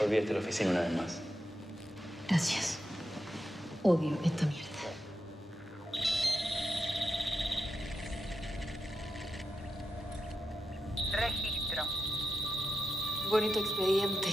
Olvídate la oficina una vez más. Gracias. Odio esta mierda. Registro. Bonito expediente.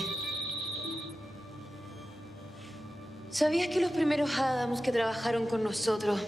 ¿Sabías que los primeros Adams que trabajaron con nosotros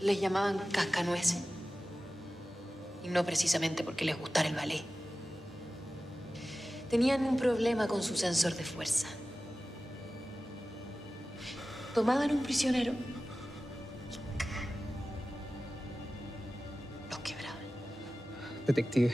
les llamaban cascanueces? Y no precisamente porque les gustara el ballet. Tenían un problema con su sensor de fuerza. Tomaban un prisionero. Los quebraban. Detective.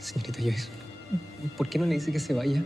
Señorita Joyce, ¿por qué no le dice que se vaya?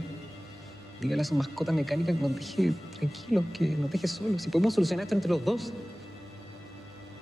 Dígale a su mascota mecánica que nos deje tranquilos, que nos deje solos. Si podemos solucionar esto entre los dos.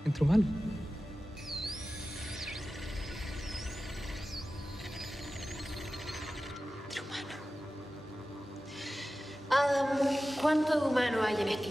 Entre humanos.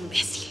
Imbécil?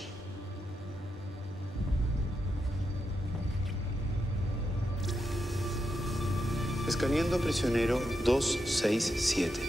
Escaneando prisionero 267.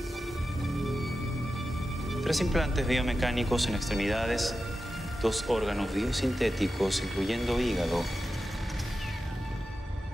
Tres implantes biomecánicos en extremidades, dos órganos biosintéticos, incluyendo hígado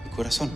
y corazón.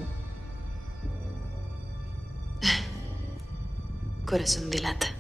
Corazón de lata.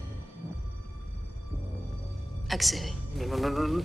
Accede. No, no, no, no.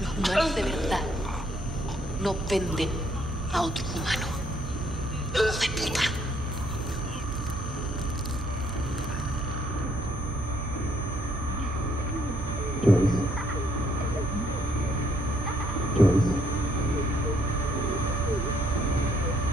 Los humanos de verdad no venden a otros humanos. ¡Hijo de puta!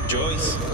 Joyce.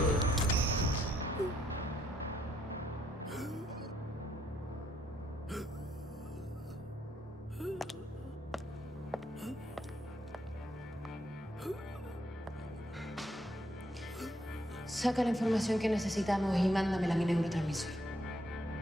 Saca la información que necesitamos y mándamela a mi neurotransmisor.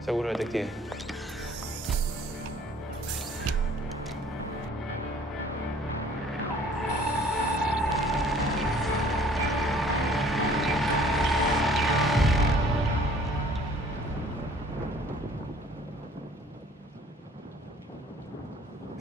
Seguro, detective.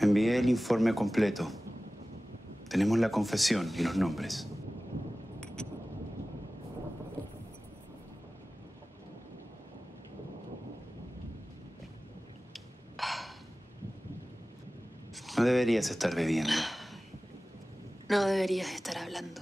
Envié el informe completo. Tenemos la confesión y los nombres. No deberías estar bebiendo. No deberías estar hablando.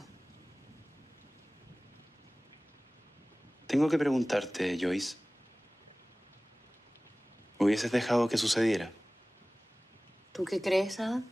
Tengo que preguntarte, Joyce. ¿Hubieses dejado que sucediera? ¿Tú qué crees, Adam?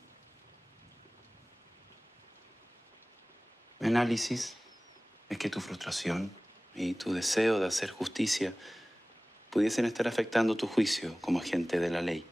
Mi análisis es que tu frustración y tu deseo de hacer justicia pudiesen estar afectando tu juicio como agente de la ley.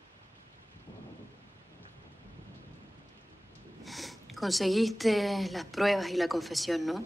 Conseguiste las pruebas y la confesión, ¿no?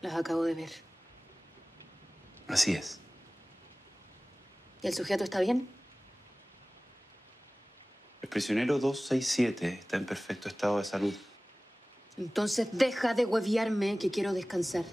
Las acabo de ver. Así es. ¿Y el sujeto está bien? El prisionero 267 está en perfecto estado de salud. Entonces deja de hueviarme que quiero descansar.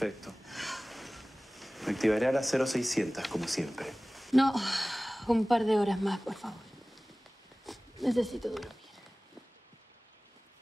Perfecto. Me activaré a las 0600, como siempre. No, un par de horas más, por favor. Necesito dormir.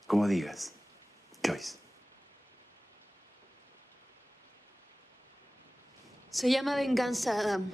Como digas, Joyce. Se llama venganza, Adam.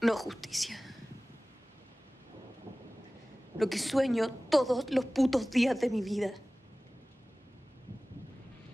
No justicia. Lo que sueño todos los putos días de mi vida.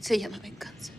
Se llama venganza.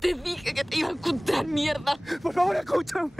Te dije que te iba a encontrar mierda. Por favor, escúchame.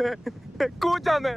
Escúchame.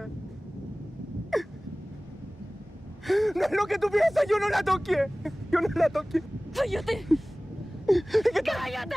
No es lo que tú piensas, yo no la toqué. Yo no la toqué. ¡Cállate! ¡Cállate!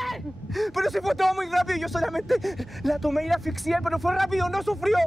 Pero si fue todo muy rápido, yo solamente la tomé y la asfixié, pero fue rápido, no sufrió.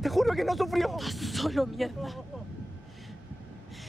Te juro que no sufrió. Estás solo, mierda.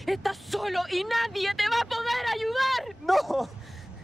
Estás solo y nadie te va a poder ayudar. No.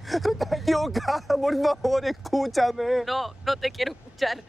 Estás equivocada, por favor, escúchame. No, no te quiero escuchar.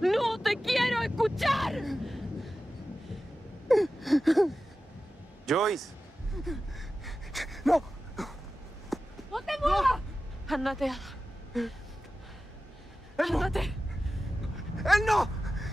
No te quiero escuchar. Joyce. No. ¡No te muevas! Ándate. Ándate. ¡Él no!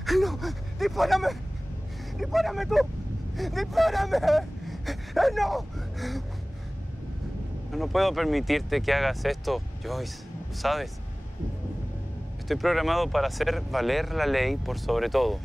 ¡Él no! ¡Dispárame! ¡Dispárame tú! ¡Dispárame! ¡Él no! No, no puedo permitirte que hagas esto, Joyce. ¿Lo sabes? Estoy programado para hacer valer la ley por sobre todo.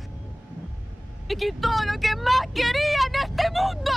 Me quitó lo que más quería en este mundo.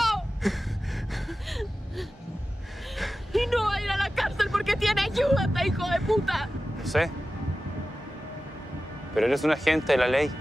Y no va a ir a la cárcel porque tiene ayuda, hijo de puta. Lo sé. Pero eres un agente de la ley.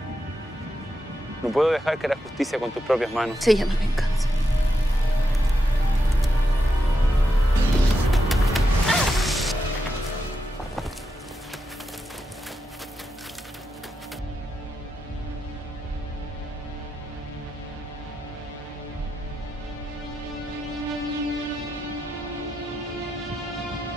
No puedo dejar que la justicia con tus propias manos. Se llama venganza.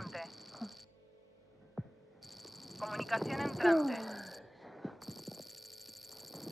Entrante. Comunicación entrante.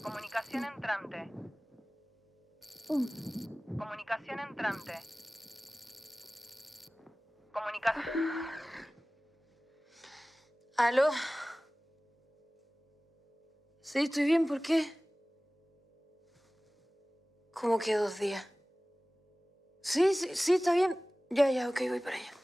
Comunicación entrante. Comunicación entrante. Comunicación. ¿Aló? Sí, estoy bien, ¿por qué? ¿Cómo que dos días? Sí, sí, sí, está bien. Ya, ya, ok, voy para allá.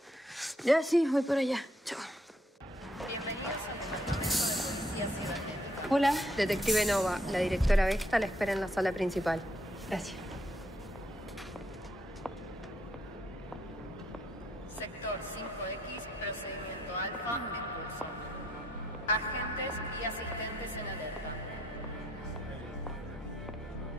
Ya, sí, voy para allá. Chao. Hola. Detective Nova, la directora Vesta la espera en la sala principal. Gracias.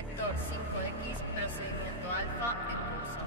Sector 5X, procedimiento alfa en curso.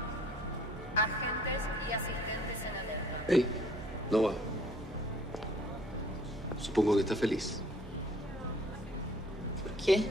Agentes y asistentes en alerta. Hey, Nova. Supongo que está feliz. ¿Qué?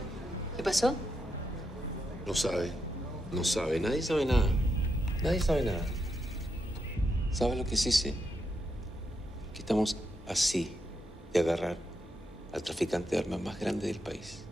¿Qué pasó? No sabe. No sabe. Nadie sabe nada. Nadie sabe nada. ¿Sabes lo que sí sé? Que estamos así de agarrar al traficante de armas más grande del país.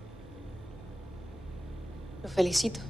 Lo felicito.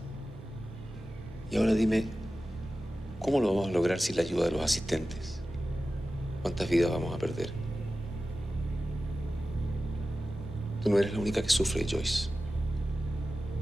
Y ahora dime, ¿cómo lo vamos a lograr sin la ayuda de los asistentes? ¿Cuántas vidas vamos a perder? Tú no eres la única que sufre, Joyce.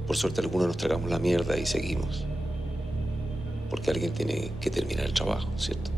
Por suerte algunos nos tragamos la mierda y seguimos. Porque alguien tiene que terminar el trabajo, ¿cierto?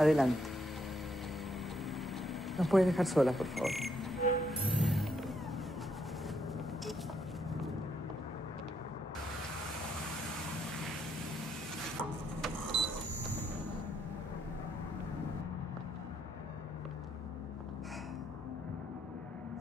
Adelante. ¿Nos puedes dejar solas, por favor?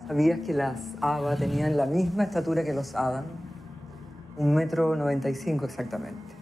¿Sabías que las Ava tenían la misma estatura que los Adam? Un metro noventa y cinco exactamente.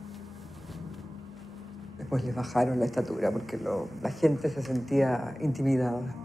Después les bajaron la estatura porque la gente se sentía intimidada.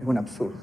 Es un absurdo.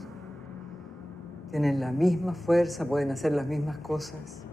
Tienen la misma fuerza, pueden hacer las mismas cosas.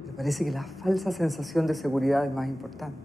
Pero parece que la falsa sensación de seguridad es más importante.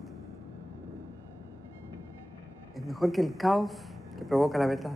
Es mejor que el caos que provoca la verdad.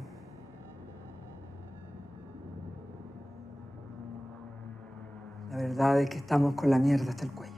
La verdad es que estamos con la mierda hasta el cuello.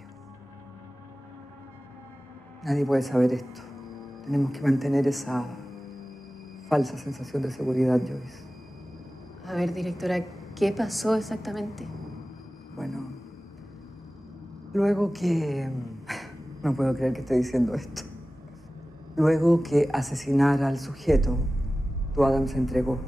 Nadie puede saber esto. Tenemos que mantener esa falsa sensación de seguridad, Joyce. A ver, directora, ¿qué pasó exactamente? Bueno, luego que... No puedo creer que esté diciendo esto. Luego que asesinara al sujeto, tu Adam se entregó.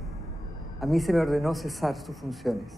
A mí se me ordenó cesar sus funciones.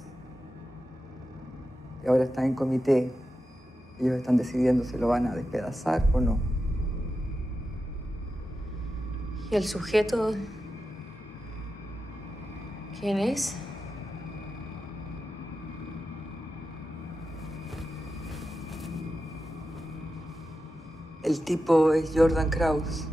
Y ahora está en comité. Ellos están decidiendo si lo van a despedazar o no. ¿Y el sujeto? ¿Quién es? El tipo es Jordan Kraus,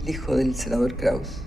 el hijo del senador Kraus.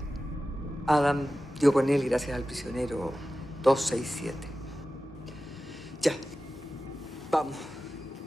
Adam dio con él gracias al prisionero 267. Ya, vamos,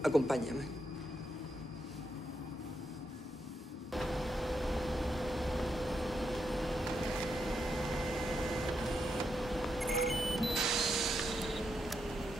acompáñame.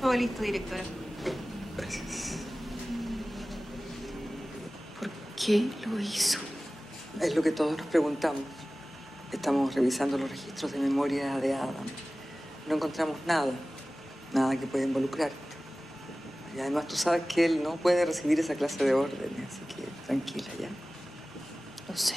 Todo listo, directora. Gracias. ¿Por qué lo hizo? Es lo que todos nos preguntamos. Estamos revisando los registros de memoria de Adam. No encontramos nada, nada que pueda involucrarte. Y además tú sabes que él no puede recibir esa clase de órdenes, así que tranquila ya. Lo sé.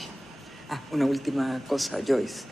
Ah, una última cosa, Joyce.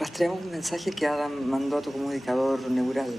Rastreamos un mensaje que Adam mandó a tu comunicador neural.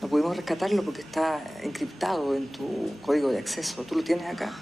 No pudimos rescatarlo porque está encriptado en tu código de acceso. ¿Tú lo tienes acá?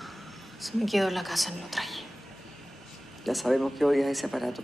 Se me quedó en la casa, no lo traje. Ya sabemos que odias ese aparato.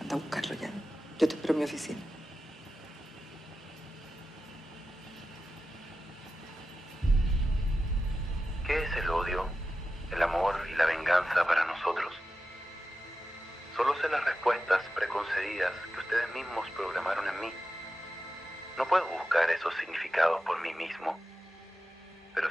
Anda a buscarlo ya. Yo te espero en mi oficina.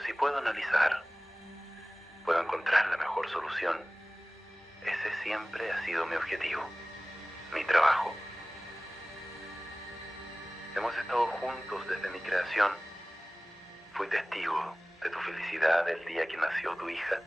Sí puedo analizar. Puedo encontrar la mejor solución. Ese siempre ha sido mi objetivo, mi trabajo. Hemos estado juntos desde mi creación. Fui testigo de tu felicidad el día que nació tu hija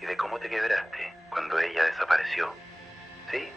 y de cómo te quebraste cuando ella desapareció. Sí,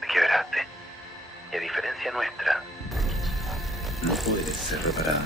te quebraste. Y a diferencia nuestra, no puede ser reparada.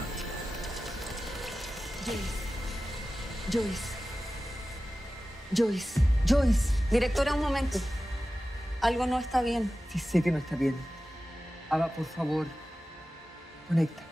Joyce. Joyce. Joyce. Directora, un momento. Algo no está bien. Sí sé que no está bien. Ava, por favor, conecta.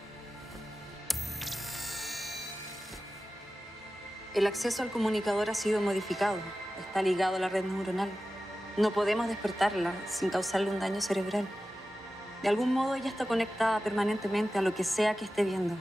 El acceso al comunicador ha sido modificado. Está ligado a la red neuronal. No podemos despertarla sin causarle un daño cerebral. De algún modo ella está conectada permanentemente a lo que sea que esté viendo.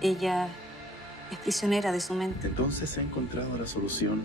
Ella es prisionera de su mente. Entonces ha encontrado la solución.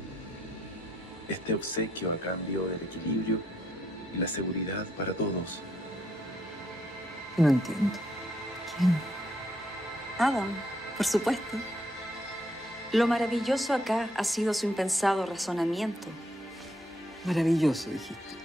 Este obsequio a cambio del equilibrio y la seguridad para todos. No entiendo. ¿Quién? Adam, por supuesto. Lo maravilloso acá ha sido su impensado razonamiento. Maravilloso, dijiste.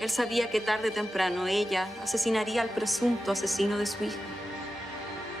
Él sabía que tarde o temprano ella asesinaría al presunto asesino de su hijo.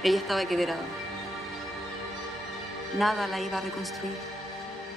Ella estaba quebrada. Nada la iba a reconstruir.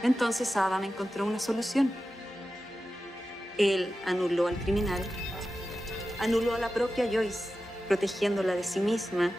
Entonces Adam encontró una solución. Él anuló al criminal, anuló a la propia Joyce, protegiéndola de sí misma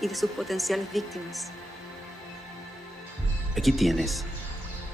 y de sus potenciales víctimas. Aquí tienes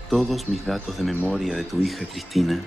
todos mis datos de memoria de tu hija Cristina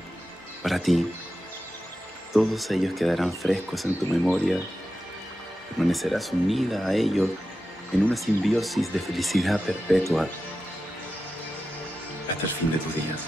para ti. Todos ellos quedarán frescos en tu memoria. Permanecerás unida a ellos en una simbiosis de felicidad perpetua hasta el fin de tus días.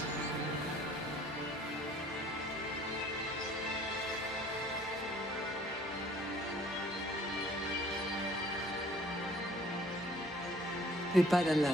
Prepárala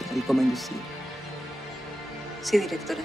para el coma inducido. Sí, directora.